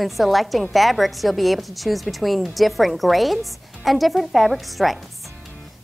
When selecting fabrics, you'll be able to choose between different grades and different fabric strengths.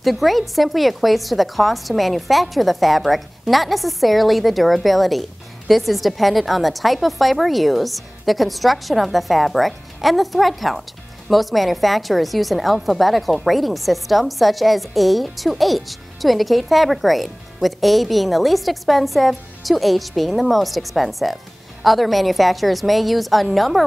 The grade simply equates to the cost to manufacture the fabric, not necessarily the durability. This is dependent on the type of fiber used, the construction of the fabric, and the thread count. Most manufacturers use an alphabetical rating system such as A to H to indicate fabric grade, with A being the least expensive to H being the most expensive. Other manufacturers may use a number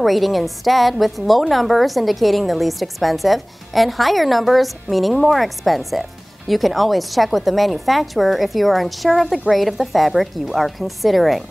rating instead, with low numbers indicating the least expensive and higher numbers meaning more expensive. You can always check with the manufacturer if you are unsure of the grade of the fabric you are considering.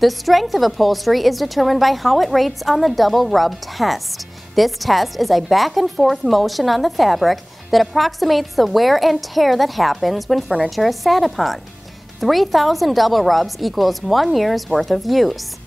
The strength of upholstery is determined by how it rates on the double rub test. This test is a back and forth motion on the fabric that approximates the wear and tear that happens when furniture is sat upon. 3,000 double rubs equals one year's worth of use.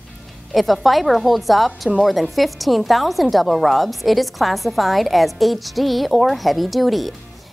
If a fiber holds up to more than 15,000 double rubs, it is classified as HD or heavy duty.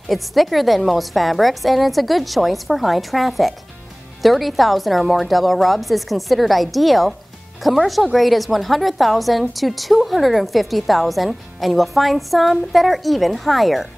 It's thicker than most fabrics and it's a good choice for high traffic. 30,000 or more double rubs is considered ideal. Commercial grade is 100,000 to 250,000 and you will find some that are even higher.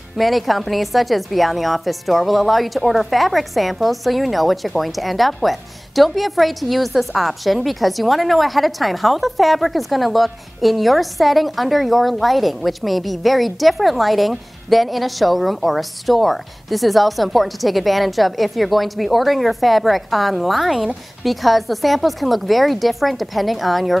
Many companies, such as Beyond the Office Door, will allow you to order fabric samples so you know what you're going to end up with. Don't be afraid to use this option because you want to know ahead of time how the fabric is going to look in your setting under your lighting, which may be very different lighting than in a showroom or a store. This is also important to take advantage of if you're going to be ordering your fabric online because the samples can look very different depending on your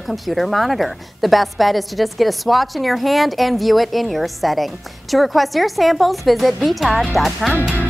computer monitor. The best bet is to just get a swatch in your hand and view it in your setting. To request your samples, visit btod.com.